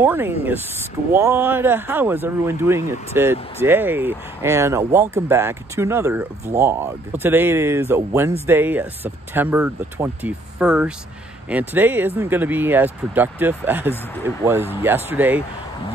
morning, squad. How is everyone doing today? And welcome back to another vlog. Well, today it is Wednesday, September the 21st. And today isn't going to be as productive as it was yesterday.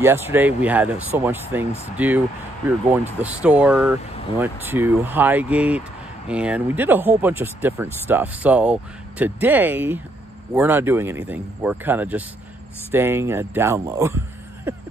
Yesterday we had so much things to do. We were going to the store, we went to Highgate, and we did a whole bunch of different stuff. So today we're not doing anything. We're kind of just staying down low.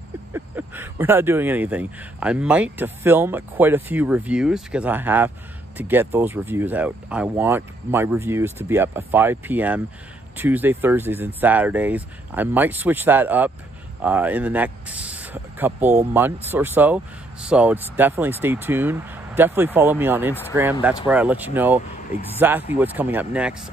We're not doing anything. I might to film quite a few reviews because I have to get those reviews out. I want my reviews to be up at 5 p.m. Tuesday, Thursdays, and Saturdays. I might switch that up uh, in the next couple months or so. So it's definitely stay tuned. Definitely follow me on Instagram. That's where I let you know exactly what's coming up next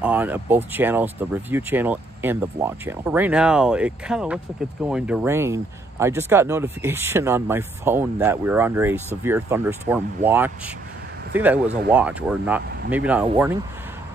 on both channels, the review channel and the vlog channel. But right now, it kind of looks like it's going to rain. I just got notification on my phone that we are under a severe thunderstorm watch. I think that was a watch or not, maybe not a warning,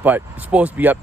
but it's supposed to be up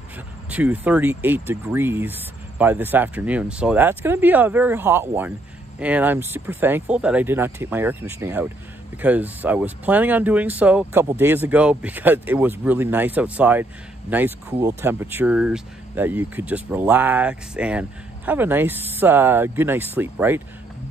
to 38 degrees by this afternoon. So that's going to be a very hot one. And I'm super thankful that I did not take my air conditioning out because I was planning on doing so a couple days ago because it was really nice outside, nice cool temperatures that you could just relax and have a nice, uh, good night's sleep, right?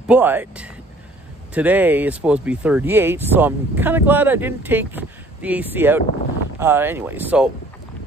But today is supposed to be 38, so I'm kind of glad I didn't take the AC out. Uh, anyway, so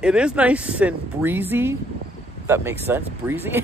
it is nice and breezy. that makes sense, breezy.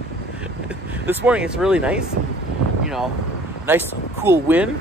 this morning it's really nice, you know, nice cool wind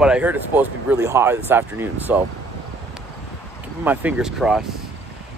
but I heard it's supposed to be really hot this afternoon, so keeping my fingers crossed.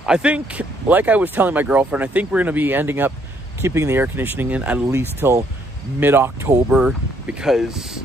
I think, like I was telling my girlfriend, I think we're gonna be ending up keeping the air conditioning in at least till mid-October because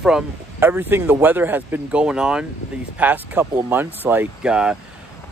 from everything the weather has been going on these past couple of months, like uh,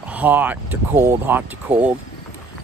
hot to cold, hot to cold,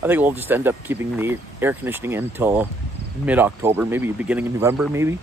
I think we'll just end up keeping the air conditioning in until mid-October, maybe beginning of November, maybe.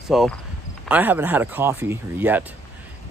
So I haven't had a coffee yet,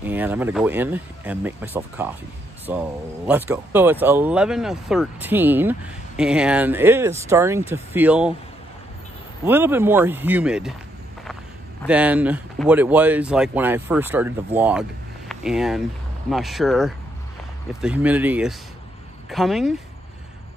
and I'm gonna go in and make myself a coffee. So let's go. So it's 11:13, and it is starting to feel a little bit more humid than what it was like when I first started the vlog. And I'm not sure if the humidity is coming,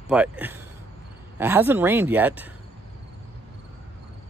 but it hasn't rained yet.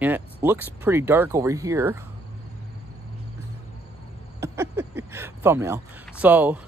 And it looks pretty dark over here. Thumbnail. So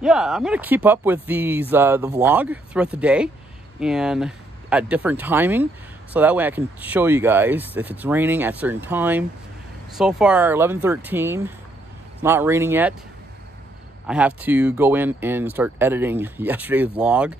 yeah, I'm gonna keep up with these uh, the vlog throughout the day and at different timing, so that way I can show you guys if it's raining at certain time. So far, 11:13. It's not raining yet. I have to go in and start editing yesterday's vlog.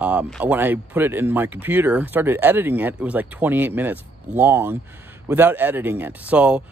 Um, when I put it in my computer, started editing it, it was like 28 minutes long without editing it. So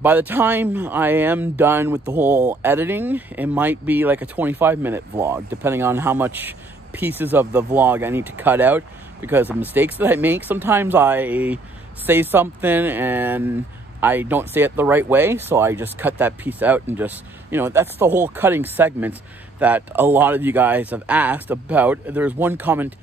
by the time I am done with the whole editing, it might be like a 25 minute vlog, depending on how much pieces of the vlog I need to cut out because of mistakes that I make, sometimes I say something and I don't say it the right way, so I just cut that piece out and just, you know, that's the whole cutting segments that a lot of you guys have asked about. There's one comment,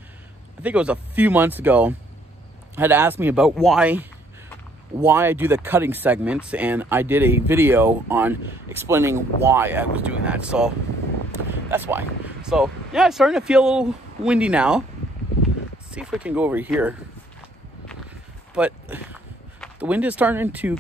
I think it was a few months ago, had asked me about why why I do the cutting segments and I did a video on explaining why I was doing that. So that's why. So yeah, it's starting to feel a little windy now. Let's see if we can go over here. But the wind is starting to,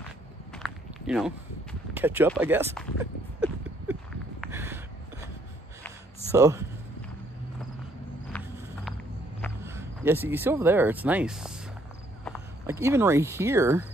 you know, catch up, I guess. so yeah, so you see over there, it's nice. Like even right here,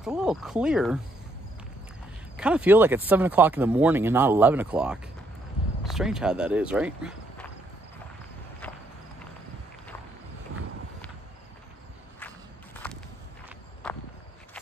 it's a little clear. Kind of feel like it's 7 o'clock in the morning and not 11 o'clock. Strange how that is, right?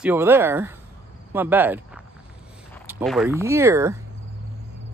See over there, not bad. Over here,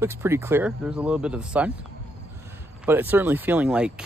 looks pretty clear. There's a little bit of the sun, but it's certainly feeling like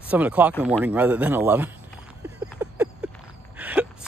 seven o'clock in the morning rather than 11.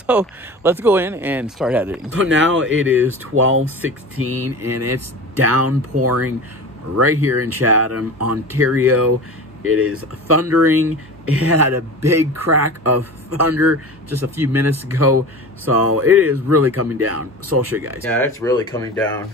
So let's go in and start editing. So now it is 12:16 and it's downpouring right here in Chatham, Ontario. It is thundering. It had a big crack of thunder just a few minutes ago. So it is really coming down. So I'll show you guys. Yeah, it's really coming down.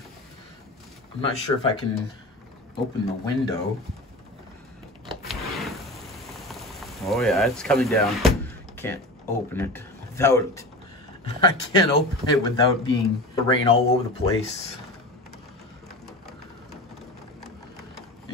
I'm not sure if I can open the window. Oh yeah, it's coming down. Can't open it without, I can't open it without being the rain all over the place.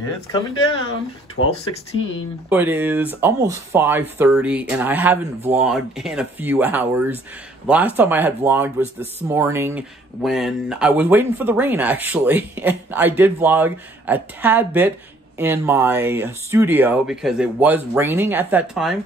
It's coming down. 1216. It is almost 5.30 and I haven't vlogged in a few hours. Last time I had vlogged was this morning when I was waiting for the rain actually. And I did vlog a tad bit in my studio because it was raining at that time.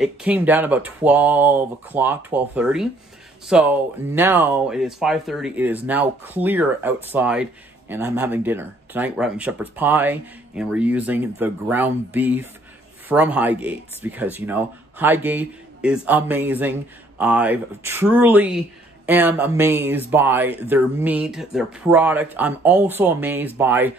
It came down about 12 o'clock, 12.30. So now it is 5.30. It is now clear outside and I'm having dinner. Tonight we're having shepherd's pie and we're using the ground beef from Highgates because, you know, Highgate is amazing. I truly am amazed by their meat, their product. I'm also amazed by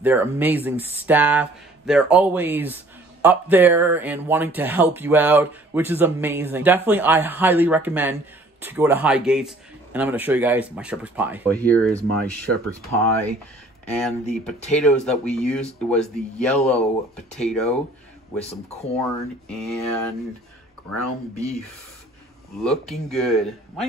their amazing staff. They're always up there and wanting to help you out, which is amazing. Definitely, I highly recommend to go to Highgates and I'm going to show you guys my shepherd's pie. So here is my shepherd's pie, and the potatoes that we used was the yellow potato with some corn and ground beef. Looking good. Might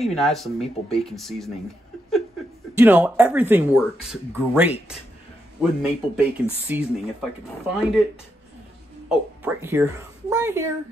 even add some maple bacon seasoning. you know, everything works great with maple bacon seasoning. If I could find it. Oh, right here. Right here.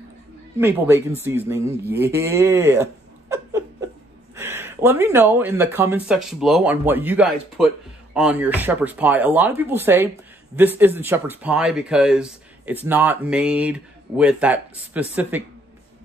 Maple bacon seasoning. Yeah. Let me know in the comment section below on what you guys put on your shepherd's pie. A lot of people say this isn't shepherd's pie because it's not made with that specific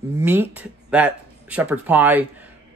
meat that shepherd's pie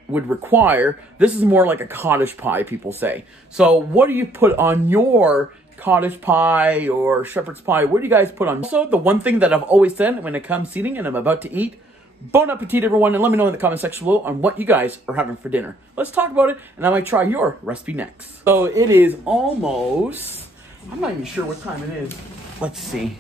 would require. This is more like a cottage pie, people say. So what do you put on your cottage pie or shepherd's pie? What do you guys put on? Also, the one thing that I've always said when it comes to eating and I'm about to eat, Bon appetit, everyone, and let me know in the comment section below on what you guys are having for dinner. Let's talk about it, and I might try your recipe next. So it is almost, I'm not even sure what time it is. Let's see.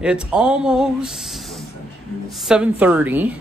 It's almost 7.30,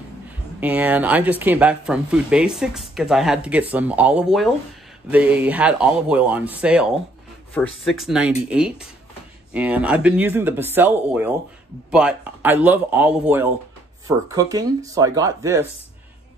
and I just came back from Food Basics because I had to get some olive oil. They had olive oil on sale for $6.98, and I've been using the Becel oil, but I love olive oil for cooking. So I got this,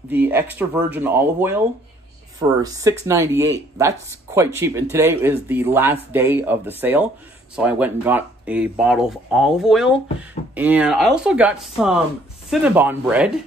the extra virgin olive oil for $6.98. That's quite cheap. And today is the last day of the sale. So I went and got a bottle of olive oil. And I also got some Cinnabon bread.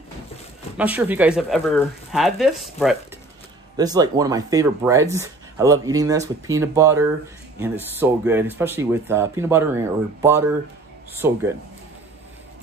I'm not sure if you guys have ever had this, but this is like one of my favorite breads. I love eating this with peanut butter, and it's so good, especially with uh, peanut butter or butter. So good.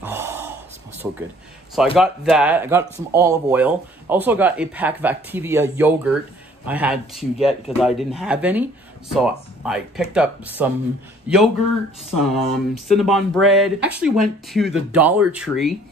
Oh, smells so good. So I got that. I got some olive oil. I Also got a pack of Activia yogurt I had to get because I didn't have any. So I picked up some yogurt, some Cinnabon bread. Actually went to the Dollar Tree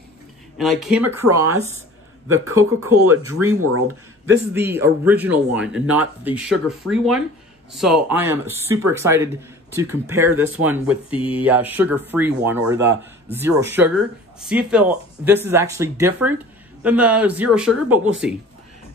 and I came across the Coca-Cola Dream World. This is the original one and not the sugar-free one. So I am super excited to compare this one with the uh, sugar-free one or the zero sugar. See if this is actually different than the zero sugar, but we'll see.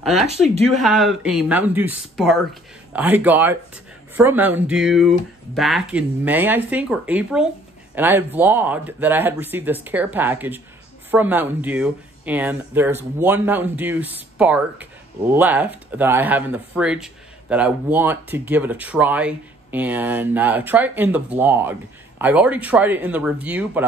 I actually do have a Mountain Dew Spark I got from Mountain Dew back in May, I think, or April. And I had vlogged that I had received this care package from Mountain Dew. And there's one Mountain Dew Spark left that I have in the fridge that I want to give it a try and uh, try it in the vlog. I've already tried it in the review, but I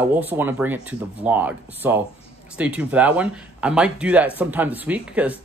also want to bring it to the vlog. So stay tuned for that one. I might do that sometime this week because,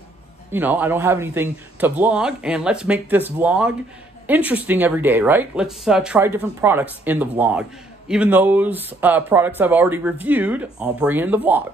you know, I don't have anything to vlog. And let's make this vlog interesting every day, right? Let's uh, try different products in the vlog. Even those uh, products I've already reviewed, I'll bring in the vlog.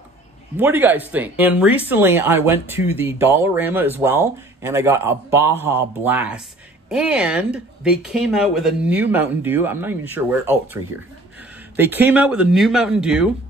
What do you guys think? And recently I went to the Dollarama as well, and I got a Baja Blast. And they came out with a new Mountain Dew. I'm not even sure where. Oh, it's right here. They came out with a new Mountain Dew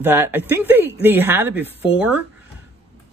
that I think they, they had it before,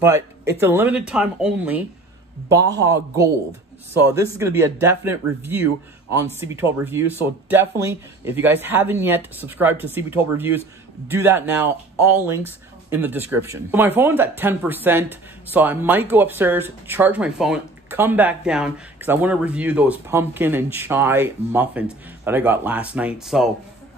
but it's a limited time only Baja Gold. So this is going to be a definite review on CB12 Reviews. So definitely, if you guys haven't yet subscribed to CB12 Reviews, do that now. All links in the description. So my phone's at 10%, so I might go upstairs, charge my phone, come back down, because I want to review those pumpkin and chai muffins that I got last night. So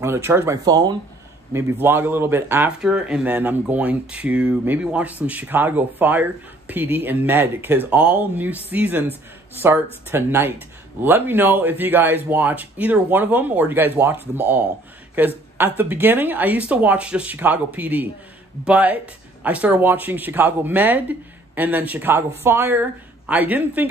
I'm going to charge my phone, maybe vlog a little bit after, and then I'm going to maybe watch some Chicago Fire, PD, and Med, because all new seasons starts tonight. Let me know if you guys watch either one of them or you guys watch them all. Because at the beginning, I used to watch just Chicago PD, but I started watching Chicago Med and then Chicago Fire. I didn't think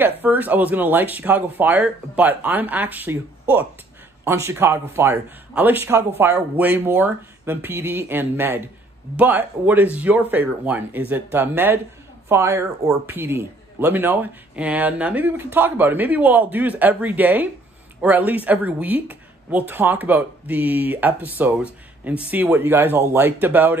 at first I was going to like Chicago Fire, but I'm actually hooked on Chicago Fire. I like Chicago Fire way more than PD and Med. But what is your favorite one? Is it uh, Med, Fire, or PD? Let me know, and uh, maybe we can talk about it. Maybe what I'll do is every day, or at least every week, we'll talk about the episodes and see what you guys all liked about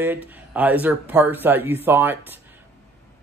it. Uh, is there parts that you thought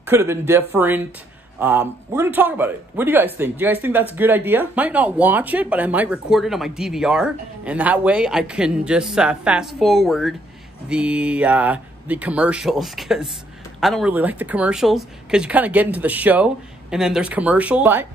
could have been different? Um, we're going to talk about it. What do you guys think? Do you guys think that's a good idea? Might not watch it, but I might record it on my DVR, and that way I can just uh, fast forward the uh, the commercials because I don't really like the commercials because you kind of get into the show and then there's commercials. But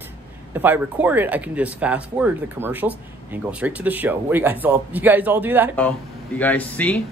if I record it, I can just fast forward the commercials and go straight to the show. What do you guys all? You guys all do that? Oh, you guys see?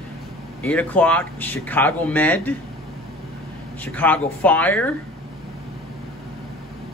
Eight o'clock, Chicago Med, Chicago Fire,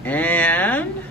and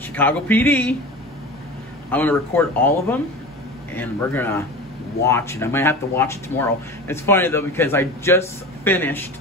Chicago PD. I'm gonna record all of them, and we're gonna watch it. I might have to watch it tomorrow. It's funny though because I just finished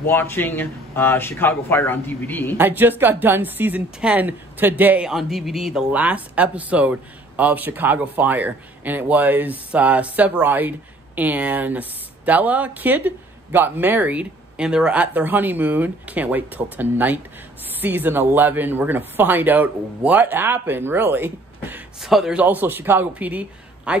watching uh, Chicago Fire on DVD. I just got done season 10 today on DVD, the last episode of Chicago Fire. And it was uh, Severide and Stella Kidd got married and they were at their honeymoon. Can't wait till tonight, season 11. We're to find out what happened, really. So there's also Chicago PD. I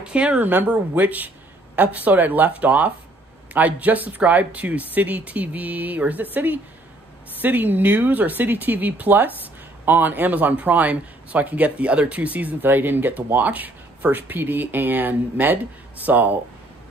can't remember which episode I left off. I just subscribed to City TV, or is it City? City News or City TV Plus on Amazon Prime so I can get the other two seasons that I didn't get to watch. First PD and Med. So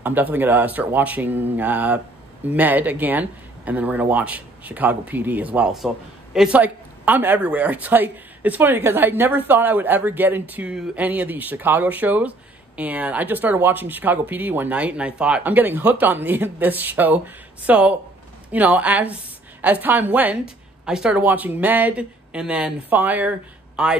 I'm definitely going to start watching uh, Med again. And then we're going to watch Chicago PD as well. So it's like I'm everywhere. It's like, it's funny because I never thought I would ever get into any of these Chicago shows and I just started watching Chicago PD one night, and I thought I'm getting hooked on the, this show. So, you know, as as time went, I started watching Med and then Fire. I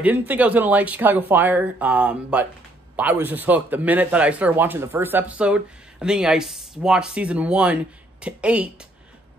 didn't think I was gonna like Chicago Fire, um, but I was just hooked the minute that I started watching the first episode. I think I watched season one to eight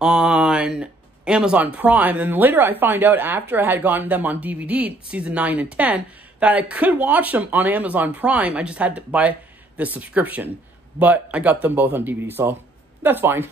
on Amazon Prime, and then later I find out after I had gotten them on DVD, season nine and ten that I could watch them on Amazon Prime. I just had to buy the subscription. But I got them both on DVD, so that's fine.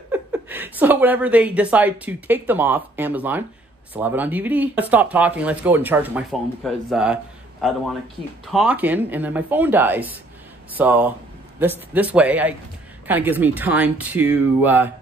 so whenever they decide to take them off Amazon, still have it on DVD. Let's stop talking. Let's go and charge my phone because uh, I don't want to keep talking and then my phone dies. So this this way, I kind of gives me time to uh,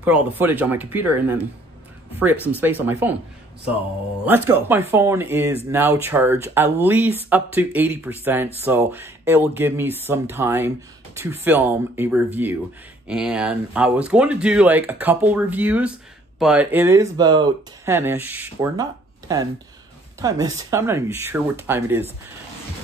put all the footage on my computer and then free up some space on my phone. So let's go. My phone is now charged at least up to 80%, so it will give me some time to film a review. And I was going to do like a couple reviews, but it is about 10-ish, or not 10. Time is, I'm not even sure what time it is.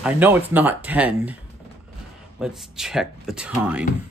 I know it's not 10. Let's check the time.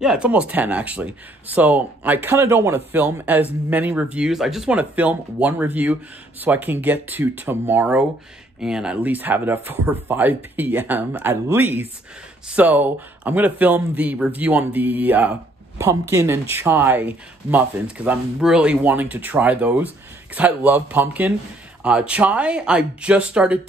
Yeah, it's almost 10 actually. So I kind of don't want to film as many reviews. I just want to film one review so I can get to tomorrow and at least have it up for 5 p.m. at least. So I'm going to film the review on the uh, pumpkin and chai muffins because I'm really wanting to try those because I love pumpkin. Uh, chai, I just started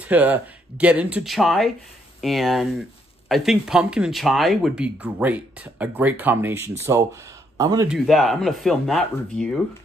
to get into chai and I think pumpkin and chai would be great, a great combination. So I'm going to do that. I'm going to film that review.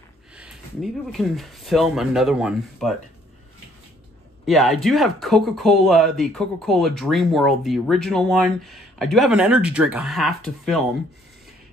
Maybe we can film another one, but yeah, I do have Coca-Cola, the Coca-Cola Dream World, the original one. I do have an energy drink I have to film.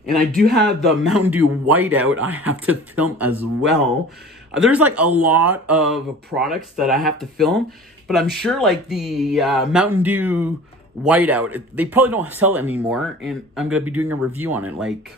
And I do have the Mountain Dew Whiteout I have to film as well. Uh, there's like a lot of products that I have to film, but I'm sure like the uh, Mountain Dew whiteout. They probably don't sell it anymore, and I'm gonna be doing a review on it. Like,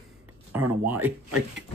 I don't know why. Like,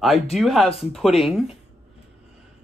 I do have some pudding,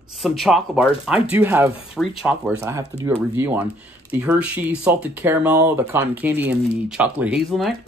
some chocolate bars. I do have three chocolate bars I have to do a review on. The Hershey salted caramel, the cotton candy, and the chocolate hazelnut.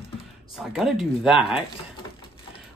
So I gotta do that.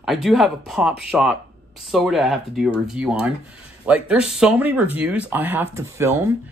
I do have a Pop Shop soda I have to do a review on. Like, there's so many reviews I have to film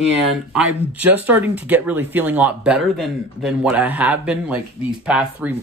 and I'm just starting to get really feeling a lot better than than what I have been like these past three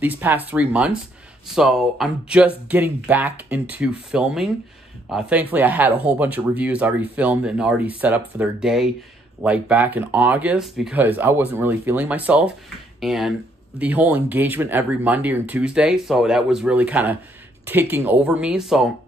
these past three months. So I'm just getting back into filming. Uh, thankfully, I had a whole bunch of reviews already filmed and already set up for their day, like back in August, because I wasn't really feeling myself, and the whole engagement every Monday and Tuesday. So that was really kind of taking over me. So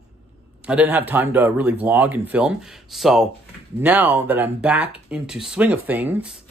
I didn't have time to really vlog and film. So now that I'm back into swing of things,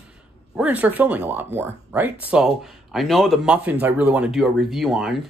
we're gonna start filming a lot more, right? So I know the muffins I really want to do a review on,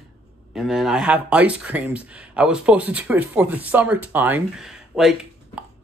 and then I have ice creams. I was supposed to do it for the summertime. Like,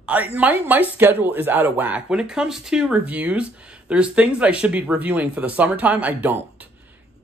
I my my schedule is out of whack when it comes to reviews. There's things that I should be reviewing for the summertime. I don't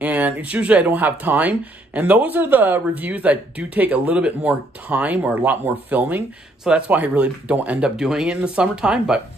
and it's usually I don't have time. And those are the reviews that do take a little bit more time or a lot more filming. So that's why I really don't end up doing it in the summertime. But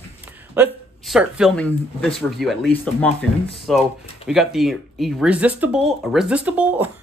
let's start filming this review, at least the muffins. So we got the irresistible, irresistible.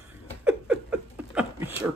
sure.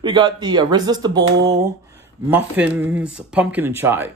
We got the irresistible muffins, pumpkin and chai.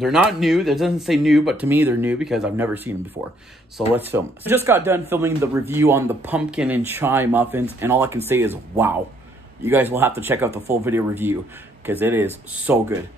They're not new. That doesn't say new, but to me they're new because I've never seen them before. So let's film. I just got done filming the review on the pumpkin and chai muffins, and all I can say is wow. You guys will have to check out the full video review because it is so good.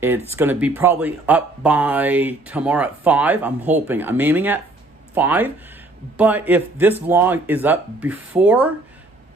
It's going to be probably up by tomorrow at 5. I'm hoping. I'm aiming at 5. But if this vlog is up before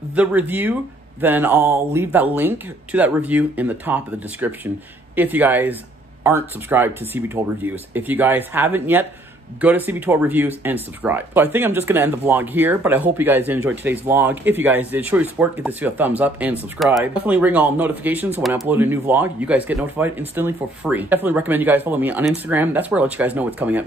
the review, then I'll leave that link to that review in the top of the description if you guys aren't subscribed to CB12 Reviews. If you guys haven't yet, go to CB12 Reviews and subscribe. So I think I'm just going to end the vlog here, but I hope you guys enjoyed today's vlog. If you guys did, show your support, give this video a thumbs up, and subscribe. Definitely ring all notifications so when I upload a new vlog, you guys get notified instantly for free. Definitely recommend you guys follow me on Instagram. That's where I'll let you guys know what's coming up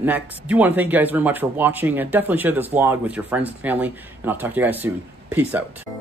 next. do want to thank you guys very much for watching, and definitely share this vlog with your friends and family, and I'll talk to you guys soon. Peace out.